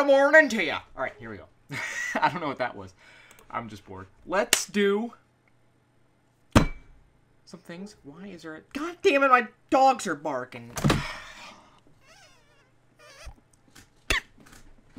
Good morning to you. All right, here we go. I don't know what that was. I'm just bored. Let's do some things. Why is there a... God damn it, my dogs are barking.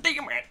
damn it.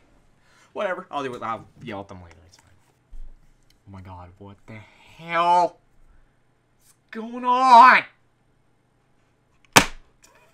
Whatever. I'll do it. I'll yell at them later. It's fine. Oh my god, what the hell is going on?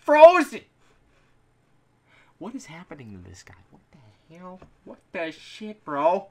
Frozen. What is happening to this guy? What the hell? What the shit, bro?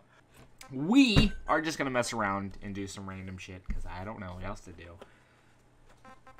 We are just gonna mess around and do some random shit because I don't know what else to do.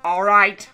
All right.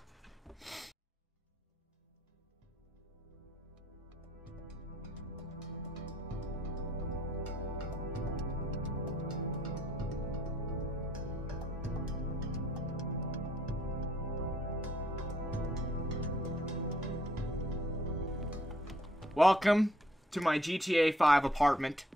Welcome to my GTA 5 apartment.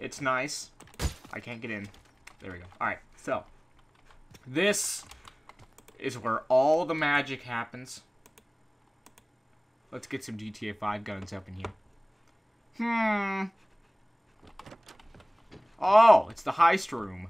It's nice. I can't get in. There we go. Alright, so. This is where all the magic happens. Let's get some GTA 5 guns up in here. Hmm. Oh, it's the heist room.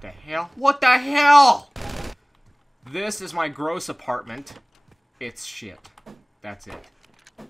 The hell? What the hell? This is my gross apartment. It's shit. That's it. Can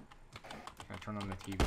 I turn on the TV?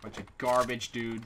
Bunch of garbage, dude.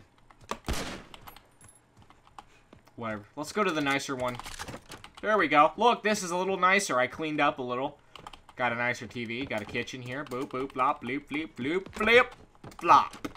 Whatever. Let's go to the nicer one. There we go. Look, this is a little nicer. I cleaned up a little. Got a nicer TV. Got a kitchen here. Boop, boop, blop, bloop, bleep, bloop, blip, flop.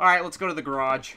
Alright, let's go to the garage.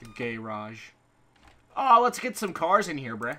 The garage. Oh, let's get some cars in here, bruh.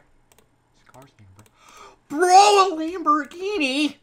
Cars in here, bruh. Bro, a Lamborghini!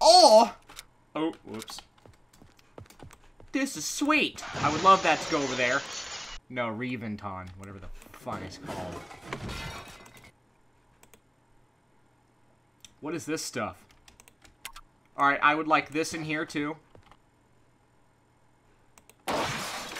Oh! Oh, whoops. This is sweet. I would love that to go over there. No, Reventon, whatever the fuck it's called. What is this stuff? Alright, I would like this in here, too.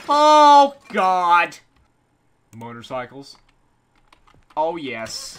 Oh, God! Motorcycles. Oh, yes.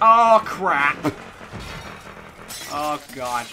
Oh, crap. Oh, God.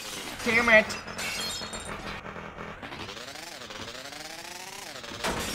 Damn it.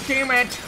Damn it.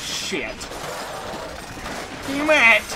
Shit. Damn it.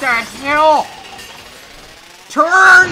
The hell? Turn!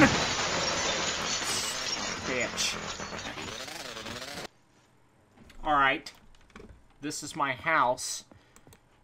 Bitch. Alright. This is my house.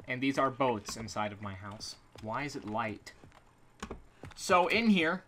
And these are boats inside of my house. Why is it light? So, in here...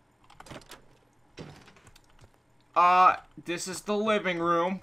Uh, this is the living room.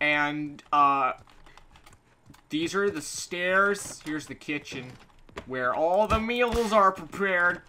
And, uh... These are the stairs. Here's the kitchen. Where all the meals are prepared.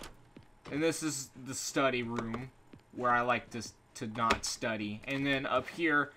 And this is the study room. Where I like to, to not study. And then up here,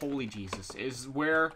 holy Jesus, is where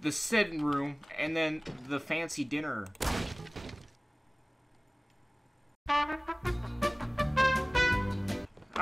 the sitting room, and then the fancy dinner.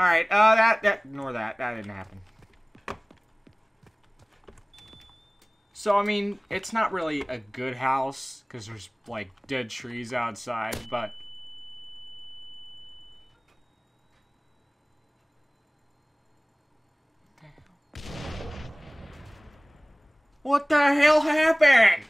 Alright, uh, that, that, ignore that. That didn't happen. So, I mean, it's not really a good house, because there's, like, dead trees outside, but... What the hell happened?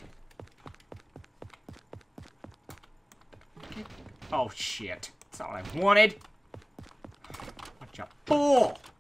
Oh, shit. That's not what I wanted. What a!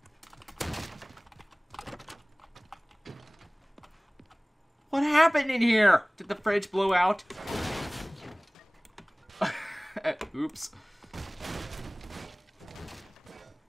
What happened in here? Did the fridge blow out? Oops.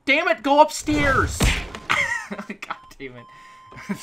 Damn it, go upstairs! God damn it.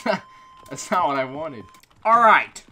That's not what I wanted. Alright.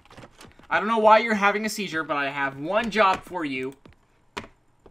I don't know why you're having a seizure, but I have one job for you.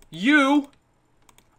You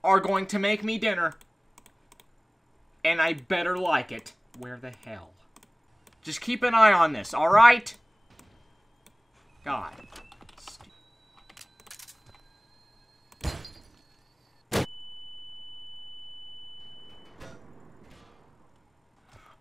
are going to make me dinner. And I better like it. Where the hell? Just keep an eye on this, alright? God.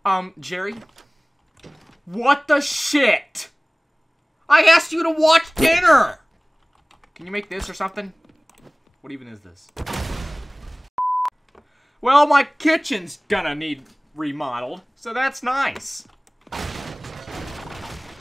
Um, Jerry? What the shit? I asked you to watch dinner! Can you make this or something? What even is this? Well, my kitchen's gonna need remodeled, so that's nice.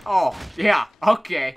Oh, yeah, okay.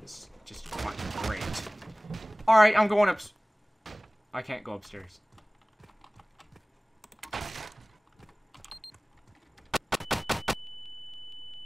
This is just great. Alright, I'm going up... I can't go upstairs.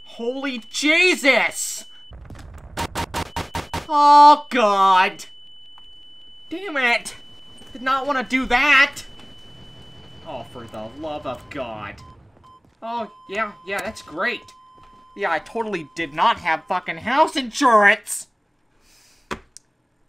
Holy Jesus! Oh, God! Damn it! Did not want to do that! Oh, for the love of God. Oh, yeah, yeah, that's great. Yeah, I totally did not have fucking house insurance!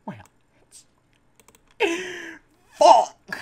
Well, Fuck!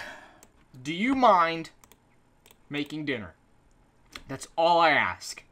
Do you mind making dinner? That's all I ask.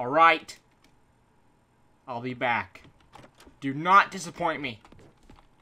Alright. I'll be back. Do not disappoint me.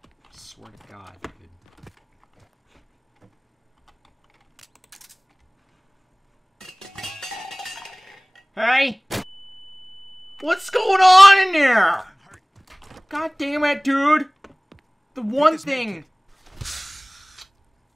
I swear to God, Hey! What's going on in there? God damn it, dude! The one thing...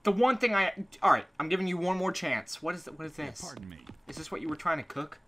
The one thing I... Alright, I'm giving you one more chance. What is, what is this? Pardon me. Is this what you were trying to cook?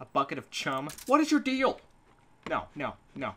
A bucket of chum? What is your deal? No, no, no.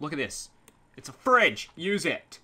Look at this. It's a fridge. Use it.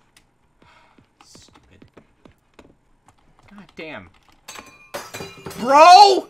Stupid. God damn. Bro!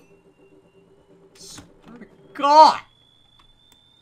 God!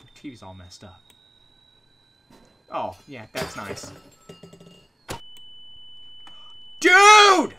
The TV's all messed up. Oh, yeah, that's nice. Dude!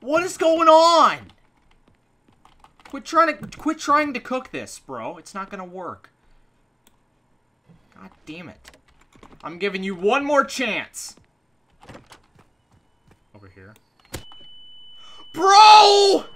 What is going on? Quit trying to quit trying to cook this, bro. It's not gonna work. God damn it. I'm giving you one more chance. Over here. Bro!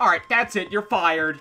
Alright, that's it. You're fired.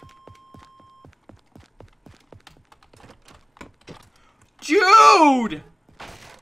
Dude!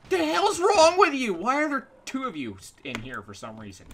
The hell's wrong with you? Why are there two of you in here for some reason?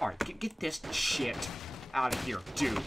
Alright, get, get this shit out of here, dude.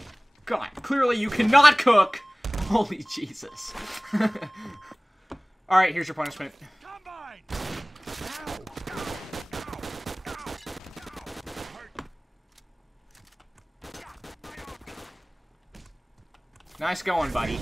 God, clearly you cannot cook! Holy Jesus. Alright, here's your punishment. Nice going, buddy.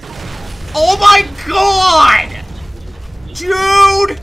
Oh my god! Dude!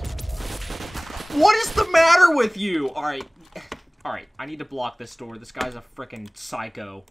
What is the matter with you? Alright. Alright, I need to block this door. This guy's a freaking psycho.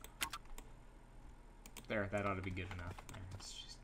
There, that ought to be good enough. Just...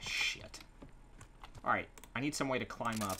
Shit. Alright, I need some way to climb up.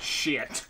Shit.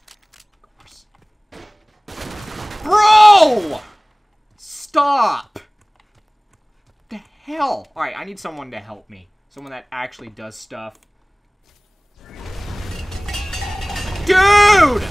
Bro! Stop! Hell? Alright, I need someone to help me. Someone that actually does stuff. Dude!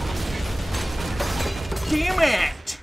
Damn it!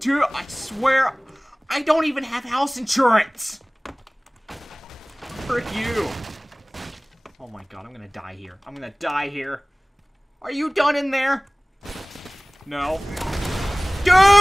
Dude, I swear, I don't even have house insurance! Frick you. Oh my god, I'm gonna die here. I'm gonna die here. Are you done in there? No. Dude!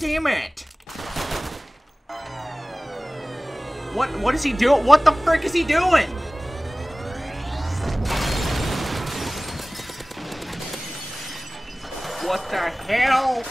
Damn it! What, what is he doing? What the frick is he doing? What the hell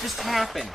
just happened?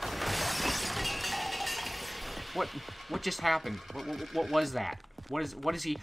What, what just happened? What, what, what was that? What is, what is he?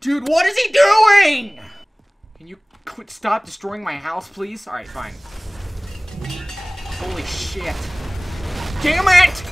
Dude, what is he doing? Can you quit, stop destroying my house, please? Alright, fine. Holy shit. Damn it!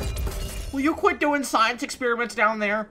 Will you quit doing science experiments down there?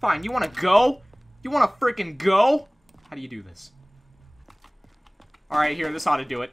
Fine, you wanna go? You wanna freaking go? How do you do this? Alright, here, this ought to do it.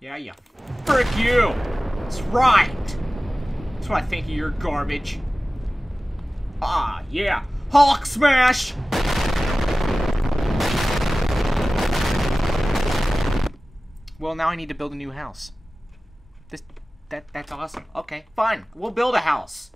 Yeah, yeah. Frick you! That's right! That's what I think of your garbage. Ah, yeah. Hulk smash! Well, now I need to build a new house. This, that, that's awesome. Okay, fine. We'll build a house.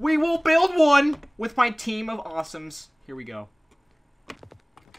We will build one with my team of awesomes. Here we go.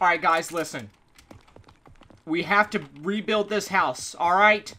Alright, guys, listen. We have to rebuild this house, alright?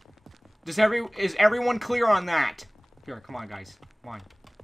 Does every is everyone clear on that? Here, come on, guys. Come on.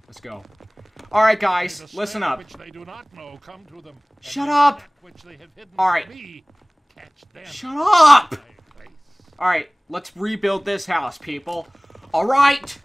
Let's go. Alright, guys, listen up. Which they do not know come to them. Shut up! net Which they have hidden All me, catch them Shut up! Alright, let's rebuild this house, people. Alright!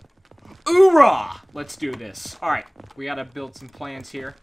Oorah! Let's do this. Alright, we gotta build some plans here.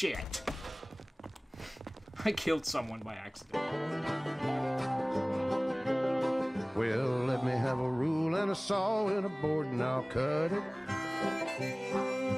Shit. I killed someone by accident. Well, let me have a rule and a saw and a board and I'll cut it.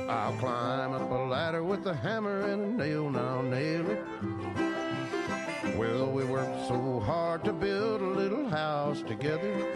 I'll climb up a ladder with a hammer and a nail and I'll nail it. Well, we worked so hard to build a little house together.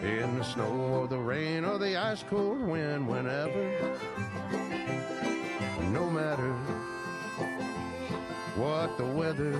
In the snow or the rain or the ice cold wind, whenever. No matter what the weather,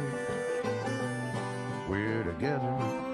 we're together.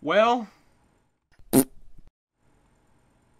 Well,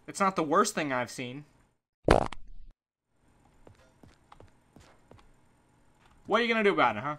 it's not the worst thing I've seen. What are you gonna do about it, huh?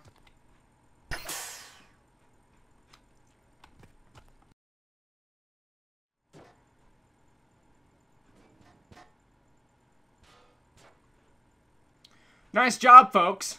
Nice job, folks.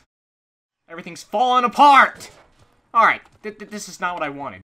Everything's falling apart. All right, th th this is not what I wanted.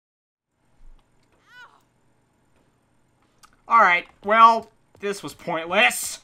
All right, well, this was pointless.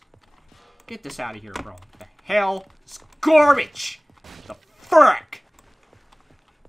Get this out of here, bro. The hell? It's garbage. Frick.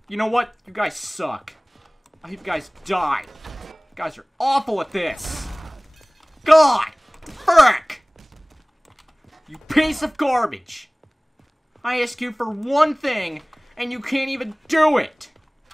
You know what? You guys suck. I hope you guys die. You guys are awful at this. God! Frick! You piece of garbage. I ask you for one thing, and you can't even do it.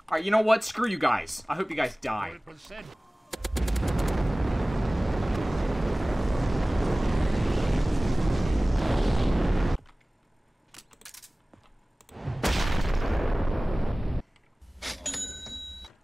Alright, you know what? Screw you guys. I hope you guys die.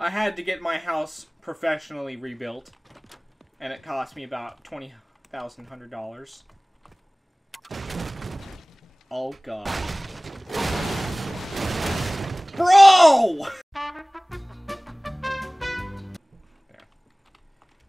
I had to get my house professionally rebuilt, and it cost me about twenty thousand hundred dollars. Oh god, bro!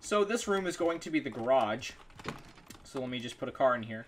So this room is going to be the garage. So let me just put a car in here.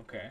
Okay.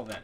Then.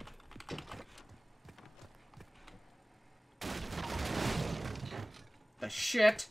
The shit?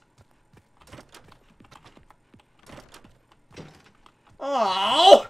Oh!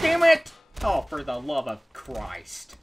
Damn it! Oh, for the love of Christ.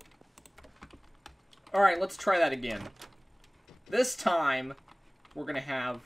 Alright, let's try that again. This time, we're gonna have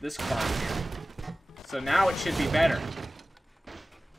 this car here. So now it should be better.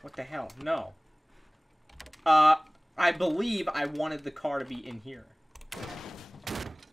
What the hell? No. Uh, I believe I wanted the car to be in here.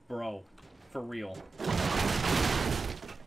Bro, for real.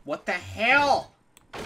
What the hell?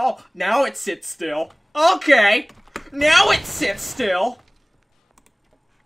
Oh, now it sits still. Okay. Now it sits still.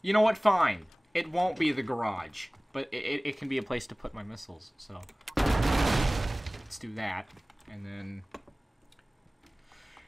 You know what? Fine. It won't be the garage, but it, it, it can be a place to put my missiles, so. Let's do that. And then...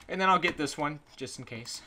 And then I'll get this one, just in case.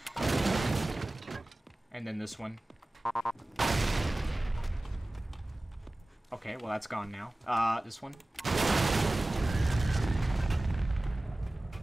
And then this one. Okay, well that's gone now. Uh, this one.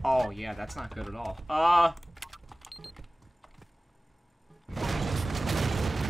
Oh, yeah, that's not good at all. Uh...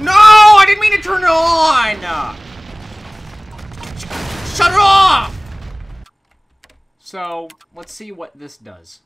No! I didn't mean to turn it on! Let's see what this does.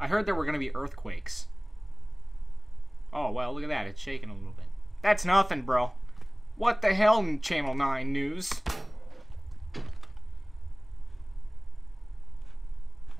I heard there were going to be earthquakes. Oh, well, look at that. It's shaking a little bit. That's nothing, bro. What the hell, Channel 9 News?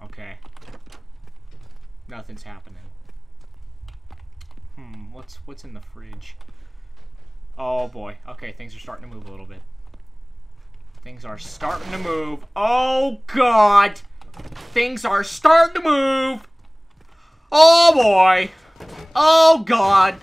Okay. Nothing's happening. Hmm, what's what's in the fridge? Oh boy. Okay, things are starting to move a little bit. Things are starting to move. Oh god! Things are starting to move! Oh boy! Oh god!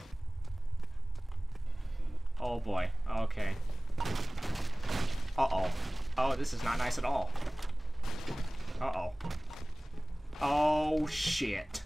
Oh boy. Okay. Uh-oh. Oh, this is not nice at all. Uh-oh. Oh, shit.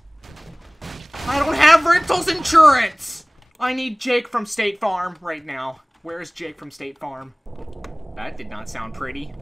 I don't have rentals insurance! I need Jake from State Farm right now. Where is Jake from State Farm? That did not sound pretty.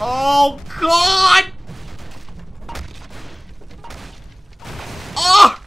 Oh, God! Oh!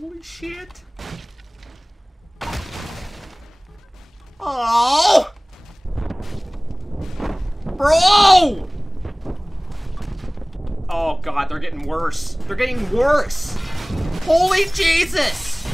Holy shit. Oh! Bro! Oh god, they're getting worse. They're getting worse! Holy Jesus!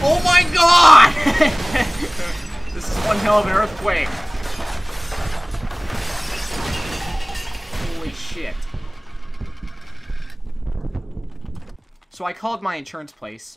Oh my god! this is one hell of an earthquake. Holy shit. So I called my insurance place,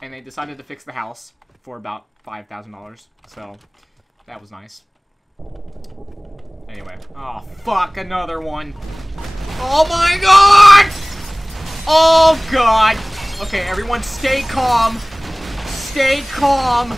and they decided to fix the house for about $5,000. So, that was nice. Anyway. Oh, fuck, another one. Oh my god! Oh god! Okay, everyone stay calm. Stay calm.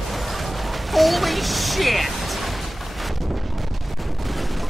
Holy shit!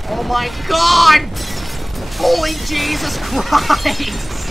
Oh my god! Holy Jesus Christ!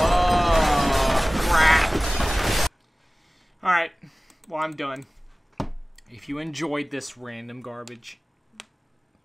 oh, crap. Alright, well, I'm done. If you enjoyed this random garbage,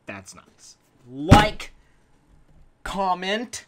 that's nice. Like, comment,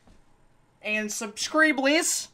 and subscribe, please.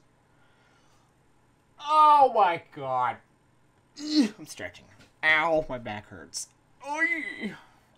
Oh my god. I'm stretching. Ow, my back hurts. Oy.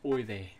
Oy they.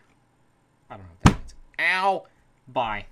I don't know what that means. Ow. Bye.